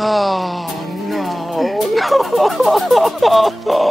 Oh, no, no.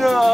No.